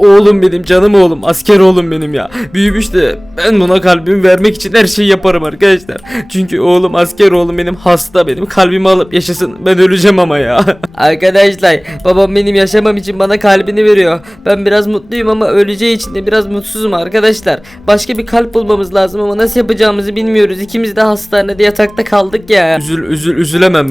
Oğlum benim canım oğlum asker oğlum benim ya. Büyümüş de ben buna kalbimi vermek için her şeyi yaparım arkadaşlar. Çünkü oğlum asker oğlum benim hasta benim. Kalbimi alıp yaşasın ben öleceğim ama ya. Arkadaşlar babam benim yaşamam için bana kalbini veriyor. Ben biraz mutluyum ama öleceği için de biraz mutsuzum arkadaşlar. Başka bir kalp bulmamız lazım ama nasıl yapacağımızı bilmiyoruz. İkimiz de hastanede yatakta kaldık ya. Üzül, üzül, üzülemem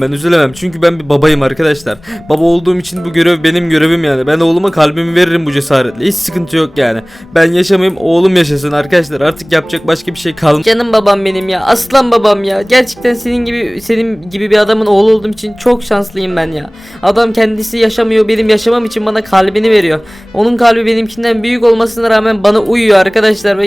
ben üzülemem. Çünkü ben bir babayım arkadaşlar. Baba olduğum için bu görev benim görevim yani. Ben oğluma kalbimi veririm bu cesaretle hiç sıkıntı yok yani. Ben yaşamayayım oğlum yaşasın arkadaşlar. Artık yapacak başka bir şey kalmadı. Canım babam benim ya. Aslan babam ya. Gerçekten senin gibi senin gibi bir adamın oğlu olduğum için çok şanslıyım ben ya. Adam kendisi yaşamıyor benim yaşamam için bana kalbini veriyor. Onun kalbi benimkinden büyük olmasına rağmen bana uyuyor arkadaşlar ve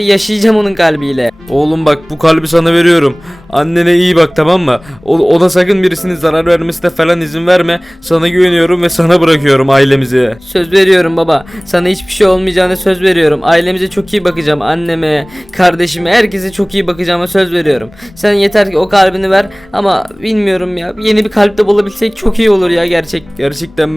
yaşayacağım onun kalbiyle. Oğlum bak bu kalbi sana veriyorum. Annene iyi bak tamam mı? O- ona sakın birisinin zarar vermesine falan izin verme. Sana güveniyorum ve sana bırakıyorum ailemizi. Söz veriyorum baba. Sana hiçbir şey olmayacağına söz veriyorum. Ailemize çok iyi bakacağım. Anneme kardeşime herkese çok iyi bakacağıma söz veriyorum. Sen yeter ki o kalbini ver. Ama bilmiyorum ya. Yeni bir kalp de bulabilsek çok iyi olur ya gerçek. Gerçekten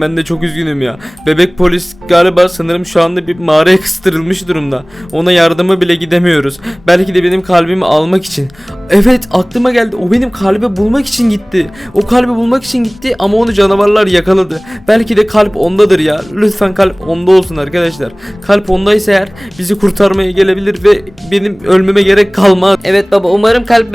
ben de çok üzgünüm ya. Bebek polis galiba sanırım şu anda bir mağaraya kıstırılmış durumda. Ona yardıma bile gidemiyoruz. Belki de benim kalbimi almak için. Evet aklıma geldi. O benim kalbi bulmak için gitti. O kalbi bulmak için gitti ama onu canavarlar yakaladı. Belki de kalp ondadır ya. Lütfen kalp onda olsun arkadaşlar kalp ondaysa eğer bizi kurtarmaya gelebilir ve benim ölmeme gerek kalmaz. Evet baba umarım kalp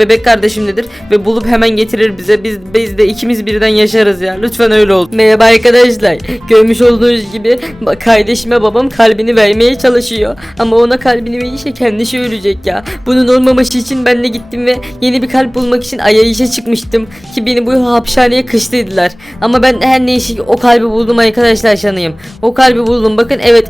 bebek kardeşimdedir ve bulup hemen getirir bize. Biz biz de ikimiz birden yaşarız ya. Lütfen öyle olsun merhaba arkadaşlar. Görmüş olduğunuz gibi kardeşime babam kalbini vermeye çalışıyor. Ama ona kalbini verirse kendisi ölecek ya. Bunun olmaması için ben de gittim ve yeni bir kalp bulmak için ayayışa çıkmıştım. Ki beni bu hapishaneye kıştırdılar. Ama ben her neyse o kalbi buldum arkadaşlar şanıyım. O kalbi buldum. Bakın evet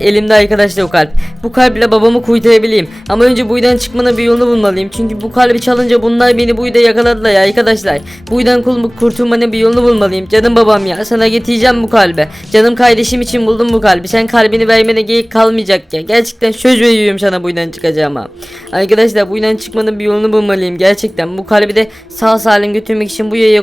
elimde arkadaşlar o kalp. Bu kalple babamı kurtarabileyim ama önce buydan çıkmanın bir yolunu bulmalıyım. Çünkü bu kalbi çalınca bunlar beni buyda yakaladılar ya arkadaşlar. Buydan kul- kurtulmanın bir yolunu bulmalıyım. Canım babam ya sana getireceğim bu kalbe. Canım kardeşim için buldum bu kalbi. Sen kalbini vermene gerek kalmayacak ya. Gerçekten söz veriyorum sana buydan çıkacağıma. Arkadaşlar buydan çıkmanın bir yolunu bulmalıyım. Gerçekten bu kalbi de sağ salim götürmek için bu yaya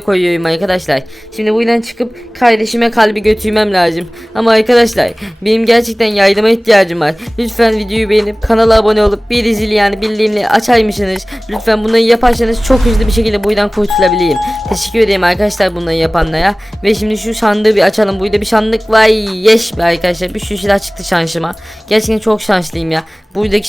koyuyorum arkadaşlar. Şimdi buydan çıkıp kardeşime kalbi götürmem lazım. Ama arkadaşlar benim gerçekten yardıma ihtiyacım var. Lütfen videoyu beğenip kanala abone olup bir zil yani bildirimleri açaymışsınız. Lütfen bunları yaparsanız çok hızlı bir şekilde buydan kurtulabileyim teşekkür ederim arkadaşlar bunları yapanlara. Ve şimdi şu sandığı bir açalım. Burada bir sandık var. Yeş be arkadaşlar. Bir sürü silah çıktı şansıma. Gerçekten çok şanslıyım ya. Buradaki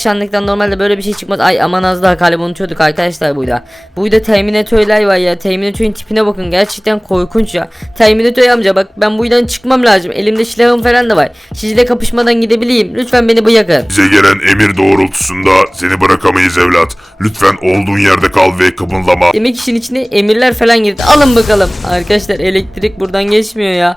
sandıktan normalde böyle bir şey çıkmaz. Ay aman az daha kalemi unutuyorduk arkadaşlar burada. Burada terminatörler var ya. Terminatörün tipine bakın. Gerçekten korkunç ya. Terminatör amca bak ben buradan çıkmam lazım. Elimde silahım falan da var. Sizle kapışmadan gidebileyim lütfen beni bırakın Bize gelen emir doğrultusunda seni bırakamayız evlat. Lütfen olduğun yerde kal ve kımıldama. Demek işin içine emirler falan girdi. Alın bakalım. Arkadaşlar elektrik buradan geçmiyor ya.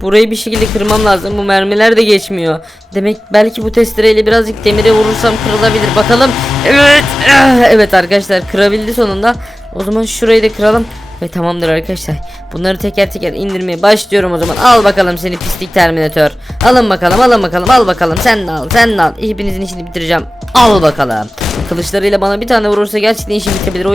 Burayı bir şekilde kırmam lazım. Bu mermiler de geçmiyor. Demek belki bu testereyle birazcık demire vurursam kırılabilir. Bakalım. Evet. Ah, Evet arkadaşlar kırabildi sonunda. O zaman şurayı da kıralım. Ve tamamdır arkadaşlar. Bunları teker teker indirmeye başlıyorum o zaman. Al bakalım seni pislik terminatör. Alın bakalım alın bakalım al bakalım. Sen de al sen de al. Hepinizin işini bitireceğim. Al bakalım. Kılıçlarıyla bana bir tane vurursa gerçekten işim bitebilir. O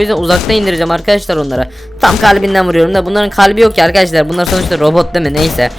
yüzden uzaktan indireceğim arkadaşlar onlara. Tam kalbinden vuruyorum da bunların kalbi yok ki arkadaşlar. Bunlar sonuçta robot değil mi? Neyse.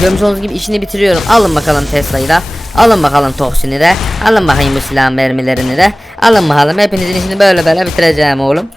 Görmüş olduğunuz gibi işini bitiriyorum. Alın bakalım Tesla'yı da. Alın bakalım Tohsin'i de. Alın bakayım bu silah mermilerini de. Alın bakalım hepinizin işini böyle böyle bitireceğim oğlum.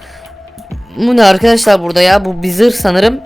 Bu ne arkadaşlar burada ya? Bu bir zırh sanırım.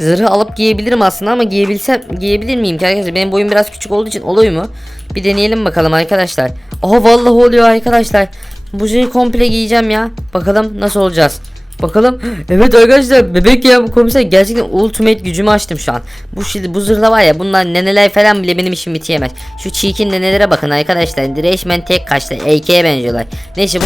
Zırhı alıp giyebilirim aslında ama giyebilsem giyebilir miyim ki arkadaşlar? Benim boyum biraz küçük olduğu için oluyor mu? Bir deneyelim bakalım arkadaşlar. Aha vallahi oluyor arkadaşlar. Bu zırhı komple giyeceğim ya. Bakalım nasıl olacağız. Bakalım. Evet arkadaşlar bebek ya bu komiser gerçekten ultimate gücümü açtım şu an. Bu şimdi bu zırhla var ya bunlar neneler falan bile benim işim bitiyemez. Şu çirkin nenelere bakın arkadaşlar. Resmen tek kaçtı. AK'ye benziyorlar. Neyse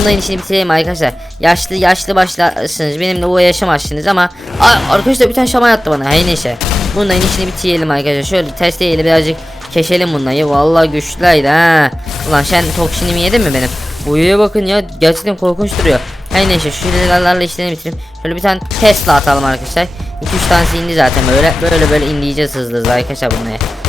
bunların işini bitireyim arkadaşlar. Yaşlı yaşlı başlarsınız. Benimle o yaşamazsınız ama Aa, arkadaşlar bir tane şama yattı bana. Hey neyse. Bunların işini bitirelim arkadaşlar. Şöyle testeyle birazcık keşelim bunları. Vallahi güçlüydü ha. Ulan sen toksinimi yedin mi benim? Boyaya bakın ya gerçekten korkunç duruyor. Her neyse şu silahlarla işlerini bitireyim. Şöyle bir tane Tesla atalım arkadaşlar. 2-3 tanesi indi zaten böyle. Böyle böyle inleyeceğiz hızlı hızlı arkadaşlar bunları.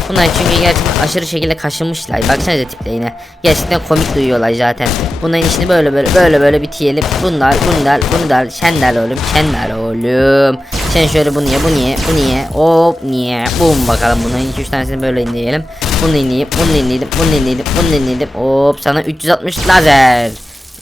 Bunlar çünkü gerçekten aşırı şekilde kaşınmışlar. Baksanıza tiplerine. Gerçekten komik duyuyorlar zaten. Bunların işini böyle böyle böyle böyle bitirelim. Bunlar bunlar bunlar. Al oğlum. Al oğlum. Sen şöyle bunu ye bu niye bu niye hop niye bum bakalım bunların 2-3 tanesini böyle indirelim. Bunu indireyim bunu indirelim bunu indirelim bunu indirelim. Hop sana 360 lazer.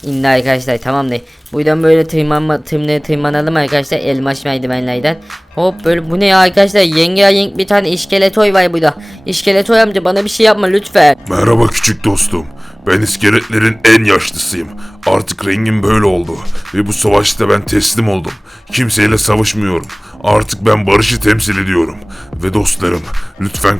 İndi arkadaşlar tamam değil. Buradan böyle tırmanma tırmaya tırmanalım arkadaşlar elmas merdivenlerden. Hop böyle bu ne ya arkadaşlar yenge yenk bir tane iskeletoy var burada. İskeletoy amca bana bir şey yapma lütfen. Merhaba küçük dostum. Ben iskeletlerin en yaşlısıyım. Artık rengim böyle oldu. Ve bu savaşta ben teslim oldum. Kimseyle savaşmıyorum. Artık ben barışı temsil ediyorum. Ve dostlarım lütfen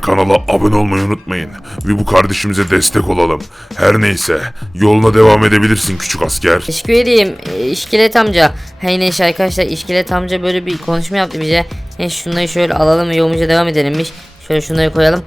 kanala abone olmayı unutmayın. Ve bu kardeşimize destek olalım. Her neyse yoluna devam edebilirsin küçük asker. Teşekkür edeyim e, iskelet amca. Hey neyse arkadaşlar iskelet amca böyle bir konuşma yaptı bize. Neyse şunları şöyle alalım ve yolumuza devam edelimmiş. Şöyle şunları koyalım.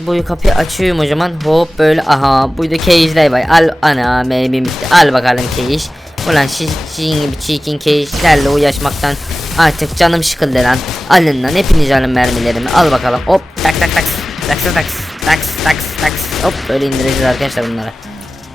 Bu kapıyı açıyorum o zaman. Hop böyle aha burada cage'ler var. Al ana de. Al bakalım cage. Ulan sizin gibi çirkin cage'lerle uğraşmaktan artık canım sıkıldı lan. Alın lan hepiniz alın mermilerimi. Al bakalım. Hop tak tak tak. Tak tak tak. Tak tak tak. Hop böyle indireceğiz arkadaşlar bunları.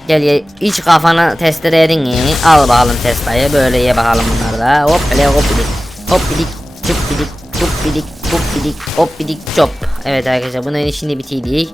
Gel ye iç kafana testererini al bakalım testayı böyle ye bakalım bunları da hop hele hop bidik hop bidik çıp bidik hop bidik hop bidik hop bidik çop evet arkadaşlar bunların işini bitirdik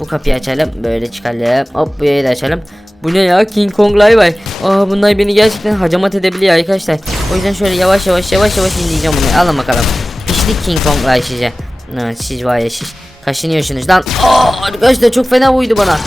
bu kapıyı açalım böyle çıkalım hop bu yayı da açalım bu ne ya King Kong'lar var Aa bunlar beni gerçekten hacamat edebiliyor arkadaşlar o yüzden şöyle yavaş yavaş yavaş yavaş indireceğim bunu alın bakalım pişlik King Kong'lar size Ha, siz var ya siz kaşınıyorsunuz lan Aa arkadaşlar çok fena vurdu bana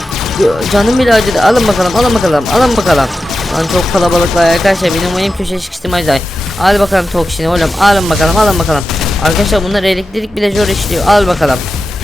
Canım bile acıdı. Alın bakalım, alın bakalım, alın bakalım. Lan çok kalabalıklar arkadaşlar. Benim umayım köşeye sıkıştırmazlar. Al bakalım toksini oğlum. Alın bakalım, alın bakalım. Arkadaşlar bunlar elektrik bile zor işliyor. Al bakalım.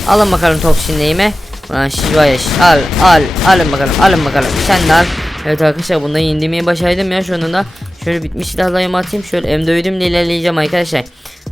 Alın bakalım toksinleyime. Lan siz var ya siz. Al, al, alın bakalım, alın bakalım. Sen de al. Evet arkadaşlar bunları indirmeyi başardım ya şu anda. Şöyle bitmiş silahlarımı atayım. Şöyle M4'ümle ilerleyeceğim arkadaşlar.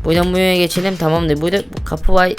Buradan buraya geçelim. Tamamdır. Burada bu kapı var.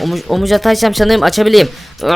Omuz, omuz atarsam sanırım açabileyim.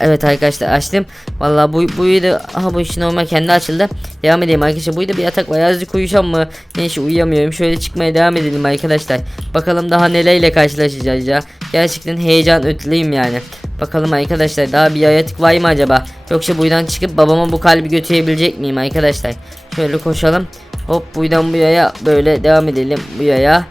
evet arkadaşlar açtım. Vallahi bu buydu. Aha bu işin normal kendi açıldı. Devam edelim arkadaşlar. Buydu bir yatak var. Azıcık uyusam mı? Neyse uyuyamıyorum. Şöyle çıkmaya devam edelim arkadaşlar. Bakalım daha nelerle karşılaşacağız ya. Gerçekten heyecan ötleyim yani. Bakalım arkadaşlar daha bir yaratık var mı acaba? Yoksa buradan çıkıp babama bu kalbi götürebilecek miyim arkadaşlar? Şöyle koşalım. Hop buradan bu yaya böyle devam edelim bu yaya.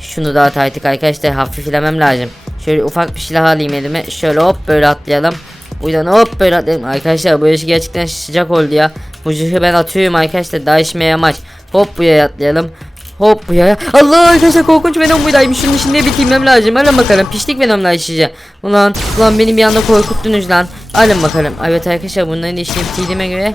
Şunu daha artık arkadaşlar hafiflemem lazım. Şöyle ufak bir silah alayım elime. Şöyle hop böyle atlayalım. Buradan hop böyle atlayalım. Arkadaşlar bu yaşı gerçekten sıcak oldu ya. Bu zırhı ben atıyorum arkadaşlar. Daha işime yamaç. Hop buraya atlayalım. Hop buraya. Allah arkadaşlar korkunç Venom buradaymış. Şunun içinde bitirmem lazım. Alın bakalım. Pişlik Venom'la işleyeceğim. Ulan ulan beni bir anda korkuttunuz lan. Alın bakalım. Evet arkadaşlar bunların işini bitirdiğime göre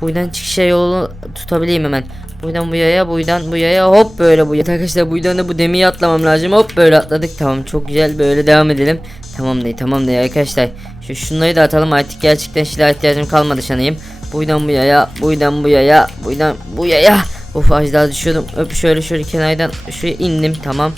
buradan çıkışa yolu tutabileyim hemen. Buradan bu yaya, buradan bu yaya, hop böyle bu yaya. Arkadaşlar buradan da bu demiyi atlamam lazım. Hop böyle atladık. Tamam çok güzel böyle devam edelim. Tamam değil tamam değil arkadaşlar. Şu şunları da atalım artık gerçekten silah ihtiyacım kalmadı sanayım. Buradan bu yaya, buradan bu yaya, buradan bu yaya. Of az daha düşüyordum. Öp şöyle şöyle kenardan şuraya indim tamam.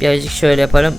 Birazcık şöyle yapalım.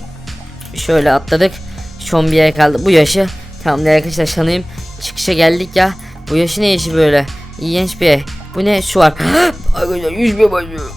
Şöyle atladık. Son bir yer kaldı. Bu yaşı. Tamam arkadaşlar sanayım. Çıkışa geldik ya. Bu yaşı ne işi böyle? İğrenç bir. Bu ne? Su var. Arkadaşlar yüzmeye başlıyor.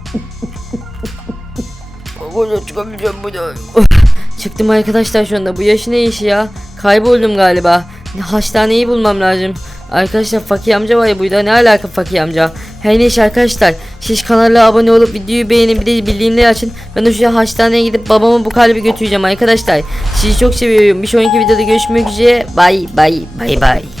Arkadaşlar çıkamayacağım buradan. Çıktım arkadaşlar şu anda. Bu yaş ne işi ya? Kayboldum galiba. Hastaneyi bulmam lazım. Arkadaşlar Fakir amca var ya burada ne alaka Fakir amca? Her neyse arkadaşlar siz kanala abone olup videoyu beğenin bir de bildirimleri açın. Ben de şu hastaneye gidip babama bu kalbi götüreceğim arkadaşlar. Sizi çok seviyorum. Bir sonraki videoda görüşmek üzere. Bay bay bay bay.